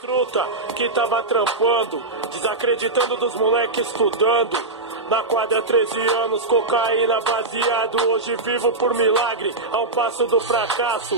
Truta que tava trampando, desacreditando dos moleques estudando. Na quadra 13 anos, cocaína baseado. Hoje vivo por milagre, a um passo do fracasso.